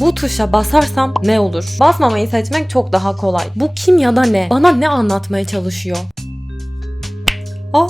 bu tuşa basarsam ne olur? Basmamayı seçmek çok daha kolay. Bu kim ya da ne? Bana ne anlatmaya çalışıyor? Aa.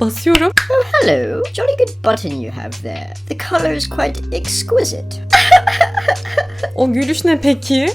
Basıyorum. Hello, jolly good button you have there. The color is quite exquisite. O gülüş ne peki?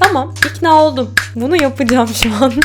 tamam, ikna oldum. Bunu yapacağım şu an.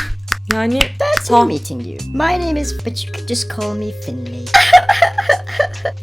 Yani That's Tamam. meeting you. My name is, but you could just call me Finley.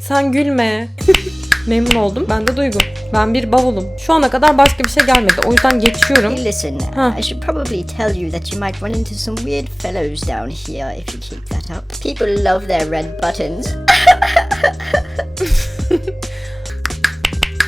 sen gülme. Memnun oldum. Ben de Duygu. Ben bir bavulum. Şu ana kadar başka bir şey gelmedi. O yüzden geçiyorum. Hey, listen, Huh. I should probably tell you that you might run into some weird fellows down here if you keep that up. People love their red buttons.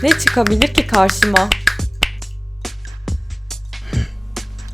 Ne çıkabilir ki karşıma?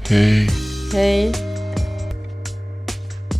Hey, Hey.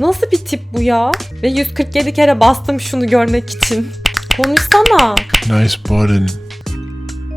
Nasıl bir tip bu ya? Ve 147 kere bastım şunu görmek için. Konuşsana. nice button.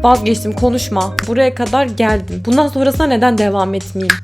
Vazgeçtim konuşma. Buraya kadar geldim. Bundan sonrasına neden devam etmeyeyim?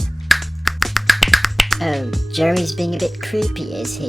Oh, Jeremy's being a bit creepy, is he?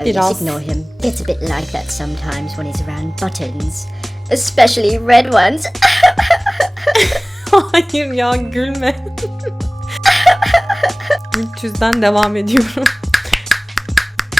Oh, Biraz. just ignore him. Gets a bit like that sometimes when he's around buttons. Especially red ones. Hayır ya gülme. 300'den devam ediyorum.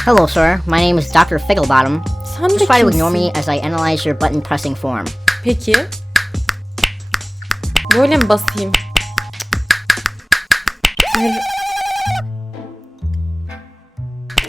Hello, sir. My name is Dr. Figglebottom. Just try to ignore me as I analyze your button pressing form. Peki. Böyle mi basayım?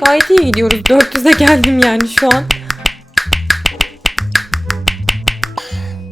Gayet iyi gidiyoruz. 400'e geldim yani şu an.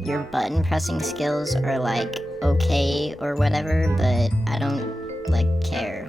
Your button pressing skills are like okay or whatever, but I don't like care.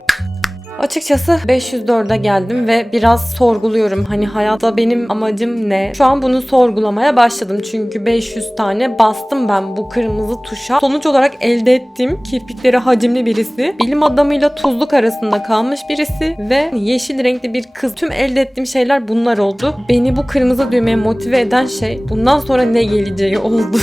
Açıkçası 504'e geldim ve biraz sorguluyorum. Hani hayatta benim amacım ne? Şu an bunu sorgulamaya başladım. Çünkü 500 tane bastım ben bu kırmızı tuşa. Sonuç olarak elde ettiğim kirpikleri hacimli birisi, bilim adamıyla tuzluk arasında kalmış birisi ve yeşil renkli bir kız. Tüm elde ettiğim şeyler bunlar oldu. Beni bu kırmızı düğmeye motive eden şey bundan sonra ne geleceği oldu.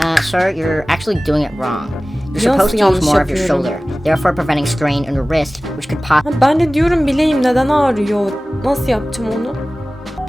Uh, sir, you're actually doing it wrong. You're Nasıl supposed to yanlış use more of your yapıyorum? shoulder, therefore preventing strain on your wrist, which could pop. Ha, ben de diyorum bileğim neden ağrıyor? Nasıl yapacağım onu?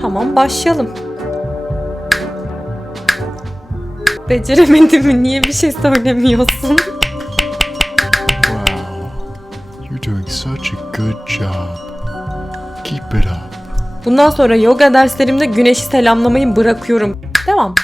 Tamam başlayalım. Beceremedim mi? Niye bir şey söylemiyorsun? Wow. You're doing such a good job. Keep it up. Bundan sonra yoga derslerimde güneşi selamlamayı bırakıyorum. Devam.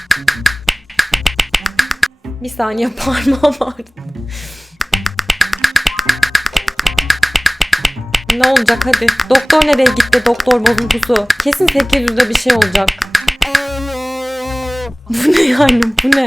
Bir saniye parmağım ağrıdı. Ne olacak hadi. Doktor nereye gitti doktor bozuntusu? Kesin 800'de bir şey olacak. Bu ne yani bu ne?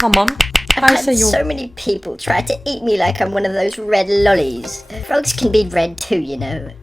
Tamam. Her şey yok. so many people try to eat me like I'm one of those red lollies. Frogs can be red too, you know.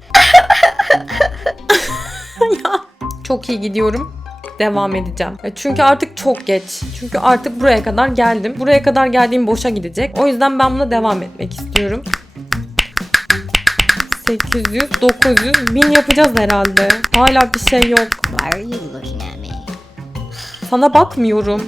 Çok iyi gidiyorum. Devam edeceğim. E, Çünkü artık çok geç. Çünkü artık buraya kadar geldim. Buraya kadar geldiğim boşa gidecek. O yüzden ben buna devam etmek istiyorum. 800, 900, 1000 yapacağız herhalde. Hala bir şey yok. Sana bakmıyorum.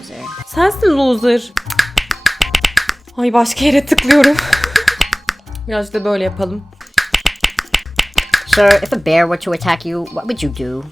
Sensin loser. Ay başka yere tıklıyorum. Biraz da böyle yapalım. Sir, if a bear were to attack you, what would you do?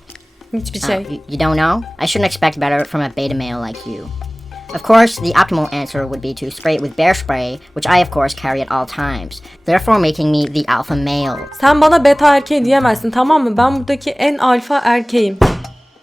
Hiçbir şey. y- you don't know? I shouldn't expect better from a beta male like you. Of course, the optimal answer would be to spray it with bear spray, which I of course carry at all times, therefore making me the alpha male. Sen bana beta erkeği diyemezsin tamam mı? Ben buradaki en alfa erkeğim.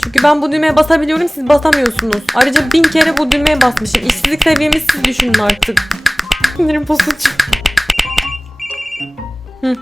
Çünkü ben bu düğmeye basabiliyorum siz basamıyorsunuz. Ayrıca bin kere bu düğmeye basmışım. İşsizlik seviyemi siz düşünün artık. Sinirim bozucu. Hı,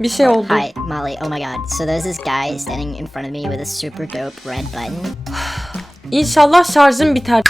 bir şey oldu. Hi, Molly. Oh my god. So there's this guy standing in front of me with a super dope red button. İnşallah şarjım biter.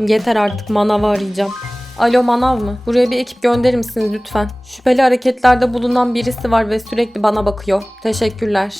Yeter artık manavı arayacağım. Alo manav mı? Buraya bir ekip gönderir misiniz lütfen? Şüpheli hareketlerde bulunan birisi var ve sürekli bana bakıyor. Teşekkürler.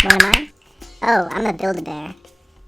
What am I? Oh, I'm a Build-A-Bear.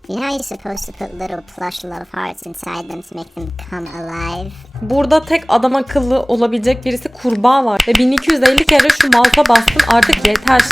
You know how you're supposed to put little plush love hearts inside them to make them come alive? Burada tek adam akıllı olabilecek birisi kurbağa var. Ve 1250 kere şu mouse'a bastım artık yeter.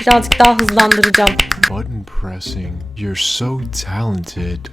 Birazcık daha hızlandıracağım. Button pressing. You're so talented.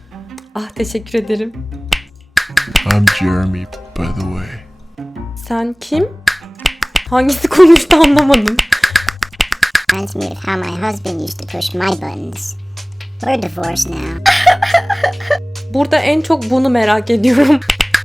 Ah teşekkür ederim. I'm Jeremy, by the way. Sen kim? Hangisi konuştu anlamadım. Reminds me of how my husband used to push my buttons. We're divorced now. Burada en çok bunu merak ediyorum.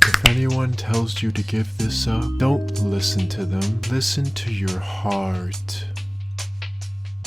If anyone tells you to give this up, don't listen to them. Listen to your heart.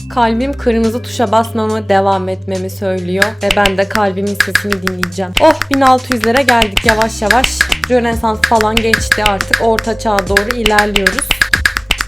Kalbim kırmızı tuşa basmama devam etmemi söylüyor ve ben de kalbimin sesini dinleyeceğim. Oh 1600'lere geldik yavaş yavaş. Rönesans falan geçti artık orta çağa doğru ilerliyoruz.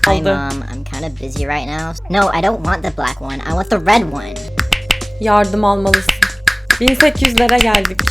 Hi. Mom. I'm kind of busy right now. No, I don't want the black one. I want the red one. Yardım almalısın. 1800'lere geldik.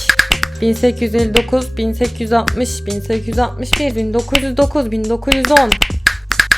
1859, 1860, 1861, 1909, 1910.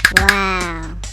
Wow.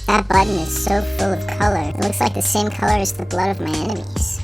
That button is so full of color. It looks like the same color as the blood of my enemies.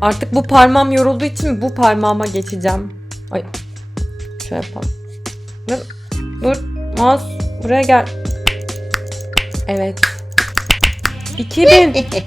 Artık bu parmağım yorulduğu için bu parmağıma geçeceğim. Ay. Şöyle yapalım. Dur. Dur. Mouse. Buraya gel. Evet. 2000.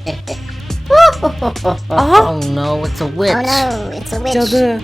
Aha. Oh no, it's a witch. Oh no, it's a witch. Cadı.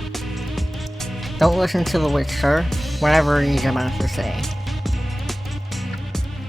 Don't listen to the witch, sir. Whatever he's about to say.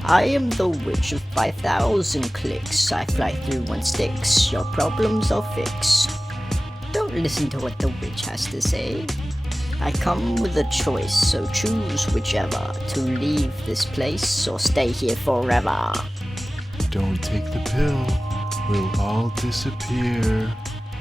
I am the witch of 5,000 clicks. I fly through one sticks. Your problems I'll fix. Don't listen to what the witch has to say. I come with a choice, so choose whichever to leave this place or stay here forever. Don't take the pill. We'll all disappear.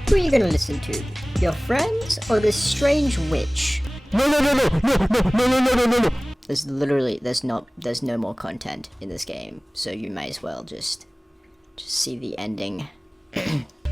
Who are you gonna listen to? Your friends or this strange witch? No, no, no, no, no, no, no, no, no, no, no, no. There's literally there's not there's no more content in this game, so you may as well just just see the ending.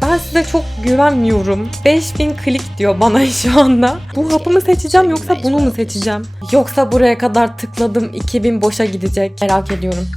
Ben size çok güvenmiyorum. 5000 klik diyor bana şu anda. Bu hapı mı seçeceğim yoksa bunu mu seçeceğim? Yoksa buraya kadar tıkladım 2000 boşa gidecek. Merak ediyorum.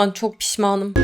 An çok pişmanım.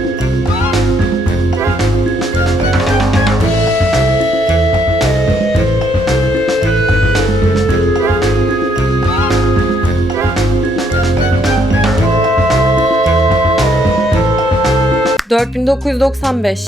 ...4995...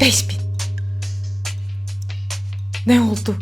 ...5000... Ne oldu?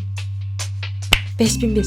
5001...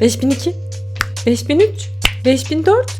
...5002... ...5003... ...5004...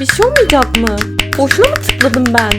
Bir şey olmayacak mı? Boşuna mı tıkladım ben?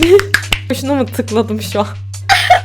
Boşuna mı tıkladım şu an?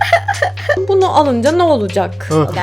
Bunu alınca ne olacak? Uh,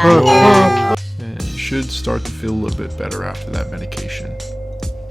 you should start to feel a little bit better after that medication.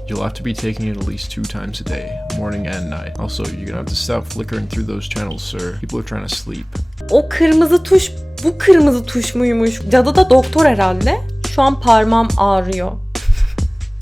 You'll have to be taking it at least two times a day, morning and night. Also, you're gonna have to stop flickering through those channels, sir. People are trying to sleep. O kırmızı tuş bu kırmızı tuş muymuş? Cadı da doktor herhalde. Şu an parmağım ağrıyor.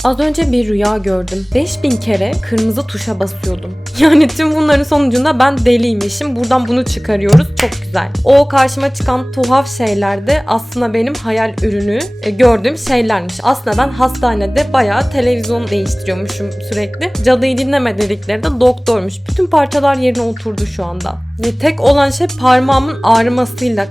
Az önce bir rüya gördüm. 5000 kere kırmızı tuşa basıyordum. Yani tüm bunların sonucunda ben deliymişim. Buradan bunu çıkarıyoruz. Çok güzel. O karşıma çıkan tuhaf şeyler de aslında benim hayal ürünü e, gördüğüm şeylermiş. Aslında ben hastanede bayağı televizyon değiştiriyormuşum sürekli. Cadıyı dinleme dedikleri de doktormuş. Bütün parçalar yerine oturdu şu anda. Tek olan şey parmağımın ağrımasıyla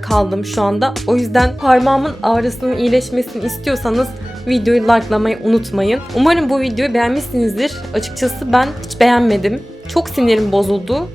kaldım şu anda. O yüzden parmağımın ağrısının iyileşmesini istiyorsanız videoyu likelamayı unutmayın. Umarım bu videoyu beğenmişsinizdir. Açıkçası ben hiç beğenmedim. Çok sinirim bozuldu.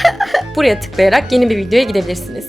Buraya tıklayarak yeni bir videoya gidebilirsiniz.